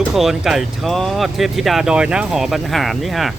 ทุกคนไก่ทอดเทพธิดาดอยหน้าหอบรรหารนี่ฮะ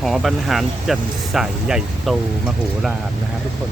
หอบรรหารจันใสใหญ่โตมโหฬารนะฮะทุกคน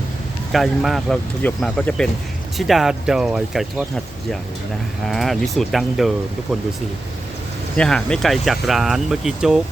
ใกล้มากเราขยบมาก็จะเป็นธิดาดอยไก่ทอดหัดใหญ่นะฮะอันนี้สูตรดั้งเดิมทุกคนดูสิเนี่ยฮะไม่ไกลจากร้านเมื่อกี้โจ๊ก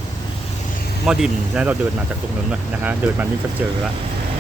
หม้อดินนะเราเดินมาจากตรงนั้นนะฮะเดินมานี่ก็เจอละ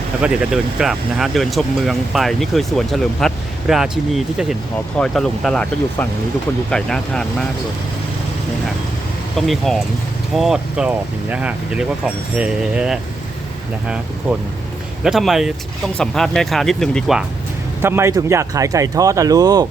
แล้วก็เดี๋ยวจะเดินกลับนะฮะเดินชมเมืองไปนี่คือสวนเฉลิมพัฒน์ราชินีที่จะเห็นหอคอยตลงตลาดก็อยู่ฝั่งนี้ทุกคนดูไก่น่าทานมากเลย นี่ฮะต้องมีหอมทอดกรอบอย่างเงี้ยฮะถึงจะเรียกว่าของแท้นะฮะทุกคน แล้วทำไมต้องสัมภาษณ์แม่ค้านิดนึงดีกว่าทำไมถึงอยากขายไก่ทอดอะลูก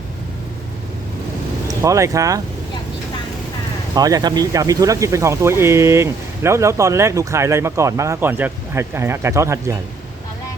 เพราะอะไรคะอยากมีตังค์ค่ะอ๋ออยากทำมีอยากมีธุรกิจเป็นของตัวเอง แล้วแล้วตอนแรกหนูขายอะไรมาก่อนบ้างคะก่อนจะขายขายไก่ทอดหัดใหญ่ตอนแรก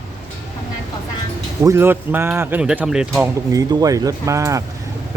ทำงานก่อสร้างอุ้ยเลิศมากก็หนูได้ทำเลทองตรงนี้ด้วยเลิศมาก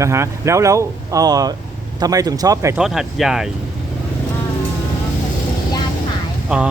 นะฮะแล้วแล้วเอ่อ ทำไมถึงชอบไก่ทอดหัดใหญ่เอ่อคนมีญาติขายอ๋อ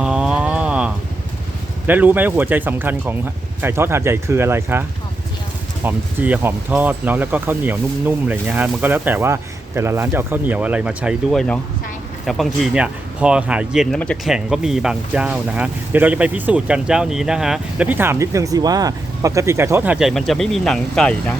แล้วรู้ไหมว่าหัวใจสำคัญของไก่ทอดถาดใหญ่คืออะไรคะ หอมเจียวหอมเจียหอมทอดเนาะแล้วก็ข้าวเหนียวนุ่มๆอะไรอย่างเงี้ยฮะมันก็แล้วแต่ว่าแต่ละร้านจะเอาข้าวเหนียวอะไรมาใช้ด้วยเนาะใช่ค่ะแต่บางทีเนี่ยพอหายเย็นแล้วมันจะแข็งก็มีบางเจ้านะฮะเดี๋ยวเราจะไปพิสูจน์กันเจ้านี้นะฮะแล้วพี่ถามนิดนึงสิว่าปกติไก่ทอดถาดใหญ่มันจะไม่มีหนังไก่นะ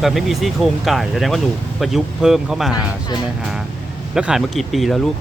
แต่ไม่มีซี่โครงไก่แสดงว่าหนูประยุกต์เพิ่มเข้ามาใช่ไหมฮะแล้วขายมากี่ปีแล้วลูก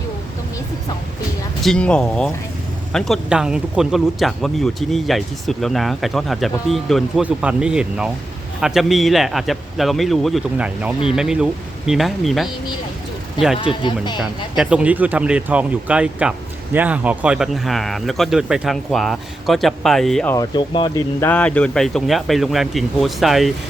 อยู่ตรงนี้ 12 ปีแล้วจริงเหรอใช่ อันก็ดังทุกคนก็รู้จักว่ามีอยู่ที่นี่ใหญ่ที่สุดแล้วนะไก่ทอดหาดใหญ่เพราะพี่เดินทั่วสุพรรณไม่เห็นเนาะอาจจะมีแหละอาจจะแต่เราไม่รู้ว่าอยู่ตรงไหนเนาะมีไหมไม่รู้มีไหมมีไหม มีมีหลายจุดมีหลายจุดอยู่เหมือนกันล้วแต่ตรงนี้คือทำเลทองอยู่ใกล้กับ เนี่ยหอคอยบรรหารแล้วก็เดินไปทางขวาก็จะไปเอ่อโจ๊กหม้อดินได้เดินไปตรงเนี้ยไปโรงแรมกิ่งโพไซ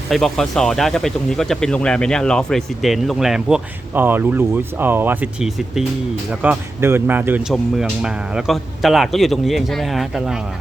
ไปบคสได้ถ้าไปตรงนี้ก็จะเป็นโรงแรมไอ้เนี่ยลอฟเรสิเดนต์โรงแรมพวกเอ่อหรูๆเอ่อวาซิตี้ซิตี้แล้วก็เดินมาเดินชมเมืองมา แล้วก็ตลาดก็อยู่ตรงนี้เองใช่ไหมฮะตลาด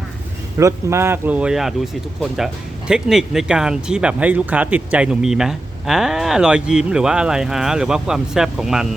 รสมากเลยอะดูสิทุกคนจะเทคนิคในการที่แบบให้ลูกค้าติดใจหนูมีไหมอ่ารอยยิ้มหรือว่าอะไรฮะหรือว่าความแซ่บของมัน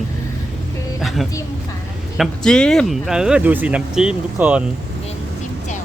คือน้ำจิ้มค่ะ น้ำจิ้ม เออ ดูสิน้ำจิ้มทุกคน เป็นจิ้มแจ่ว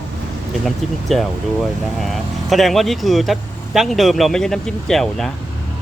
เป็นน้ำจิ้มแจ่วด้วยนะฮะ แสดงว่านี่คือถ้าดั้งเดิมเราไม่ใช่น้ำจิ้มแจ่วนะ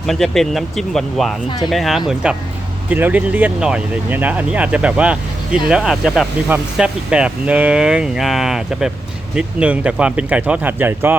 มันจะเป็นน้ำจิ้มหวานๆใช่ไหมฮะ เหมือนกับกินแล้วเลี่ยนๆหน่อยอะไรอย่างเงี้ยนะ อันนี้อาจจะแบบว่ากินแล้วอาจจะแบบมีความแซ่บอีกแบบหนึ่งอ่า จะแบบนิดนึงแต่ความเป็นไก่ทอดถาดใหญ่ก็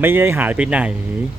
ไม่ได้หายไปไหน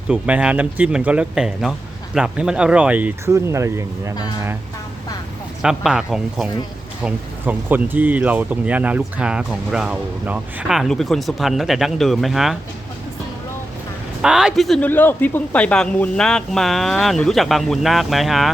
ถูกไหมฮะ น้ำจิ้มมันก็แล้วแต่เนาะ ปรับให้มันอร่อยขึ้นอะไรอย่างเงี้ยนะฮะ ตามปากของตามปากของของ ของของคนที่เราตรงเนี้ยนะลูกค้าของเราเนาะอ่าหนูเป็นคนสุพรรณตั้งแต่ดั้งเดิมไหมฮะเป็นคนพิษณุโลกค่ะอ้ายพิษณุโลกพี่เพิ่งไปบางมูลนาคมา หนูรู้จักบางมูลนาคไหมฮะ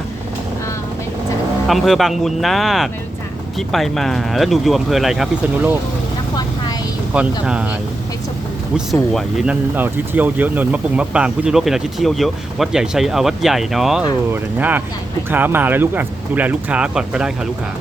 อ่าไม่รู้จักอำเภอบางมูลนาคไม่รู้จักพี่ไปมาแล้วหนูอยู่อำเภออะไรครับ พิษณุโลกนครไทยอยู่นครไทยเพชรบูรณ์อุ้ยสวยนั่นเออที่เที่ยวเยอะเนินมะปรุงมะปรางพิษณุโลกเป็นอะไรที่เที่ยวเยอะวัดใหญ่ชัยเอาวัดใหญ่เนาะเอออย่างเงี้ยลูกค้ามาแล้วลูกอะดูแลลูกค้าก่อนก็ได้ค่ะลูกค้า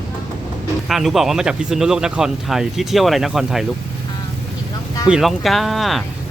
อ่าหนูบอกว่ามาจากพิษณุโลกนครไทยที่เที่ยวอะไรนครไทยลูกอ่าผู้หญิงล่องกล้าผู้หญิงล่องกล้า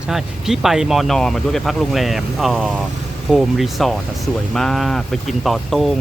ใช่ พี่ไปมอนอมาด้วยไปพักโรงแรมเอ่อโฮมรีสอร์ทอะสวยมาก ไปกินต่อต้ง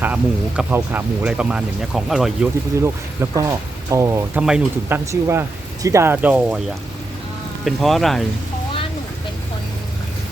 ขาหมูกะเพราขาหมูอะไรประมาณอย่างเงี้ยของอร่อยเยอะที่พิษณุโลกแล้วก็อ๋อทำไมหนูถึงตั้งชื่อว่าธิดาดอยอะอ่าเป็นเพราะอะไร เพราะว่าหนูเป็นคน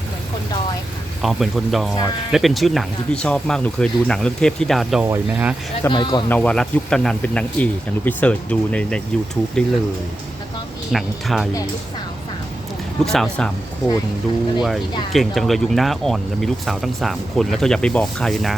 เหมือนคนดอยค่ะ อ๋อเหมือนคนดอยใช่และเป็นชื่อหนังที่พี่ชอบมากหนูเคยดูหนังเรื่องเทพธิดาดอยไหมฮะแล้วก็สมัยก่อนนวรัตน์ยุคตะนันเป็นนางเอกอะหนูไปเสิร์ชดูในใน YouTube ได้เลย แล้วก็มีหนังไทย แต่ลูกสาวสามคนลูกสาวสามคนด้วย เก่งจังเลยยุงหน้าอ่อนจะมีลูกสาวตั้งสามคนแล้วเธออย่าไปบอกใครนะ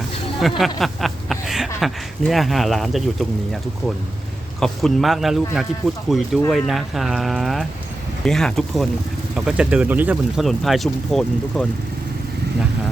เนี่ยหาร้านจะอยู่ตรงนี้นะทุกคน ขอบคุณมากนะลูกนะที่พูดคุยด้วยนะคะนี่หาทุกคนเราก็จะเดินตรงนี้จะเหมือนถนนพายชุมพลทุกคน นะคะ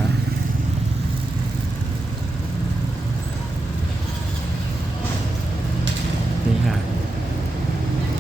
นี่ค่ะ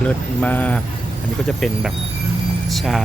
เลิศมาก อันนี้ก็จะเป็นแบบชา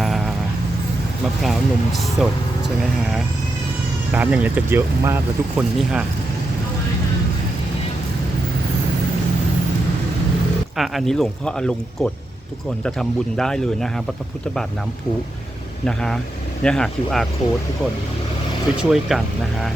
มะพร้าวนมสดใช่ไหมฮะร้านอย่างเงี้ยจะเยอะมากแล้วทุกคนนี่ค่ะอะอันนี้หลวงพ่ออลงกฎทุกคนจะทำบุญได้เลยนะฮะพระพุทธบาทน้ำพุนะฮะเนี่ยหา QR code ทุกคน ช่วยช่วยกันนะฮะ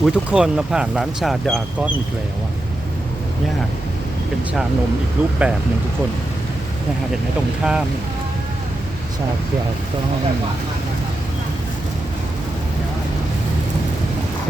อุ้ยทุกคนมาผ่านร้านชาเดอะก้อนอีกแล้วอะเนี่ยเป็นชานมอีกรูปแบบหนึ่งทุกคนนี่ยฮะเห็นไหมตรงข้าม ชาเดอะก้อน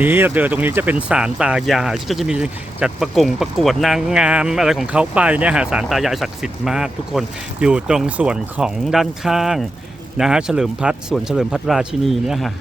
นี่เราเดินตรงนี้จะเป็นศาลตายายที่ก็จะมีจัดประกงประกวดนางงามอะไรของเขาไปเนี่ยฮะศาลตายายศักดิ์สิทธิ์มากทุกคนอยู่ตรงส่วนของด้านข้างนะฮะเฉลิมพัฒน์ส่วนเฉลิมพัฒน์ราชินีเนี่ยฮะ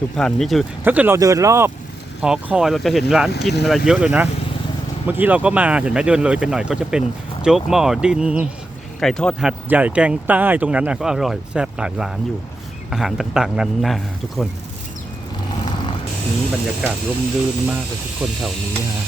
สุพรรณนี่คือ ถ้าเกิดเราเดินรอบหอคอยเราจะเห็นร้านกินอะไรเยอะเลยนะ เมื่อกี้เราก็มาเห็นไหมเดินเลยไปหน่อยก็จะเป็นโจ๊กหม้อดิน ไก่ทอดหัดใหญ่แกงใต้ตรงนั้นนะก็อร่อยแซ่บหลายร้านอยู่ อาหารต่างๆนั้นนาทุกคนนี้บรรยากาศร่มรื่นมากเลยทุกคนแถวนี้ฮะ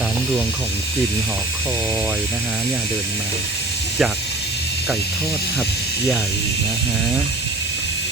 ร้านรวงของกินหอคอยนะฮะเนี่ยเดินมาจากไก่ทอดหัดใหญ่นะฮะ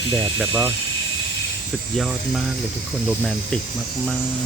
แดดแบบว่า สุดยอดมากเลยทุกคนโรแมนติกมา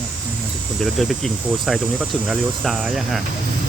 กๆนะฮะทุกคนเดี๋ยวเราเดินไปกิ่งโพไซตรงนี้ก็ถึงแล้วเลี้ยวซ้ายอะฮะ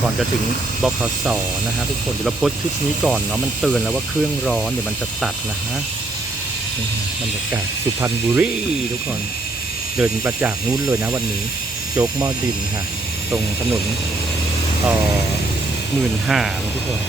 ก่อนจะถึงบคสนะฮะทุกคนเดี๋ยวเราโพสต์คลิปนี้ก่อนเนาะมันเตือนแล้วว่าเครื่องร้อนเดี๋ยวมันจะตัดนะฮะนี่ฮะบรรยากาศสุพรรณบุรีทุกคนเดินมาจากนู้นเลยนะวันนี้โจ๊กหม้อดินค่ะ ตรงถนนเอ่อหมื่นห้าทุกคน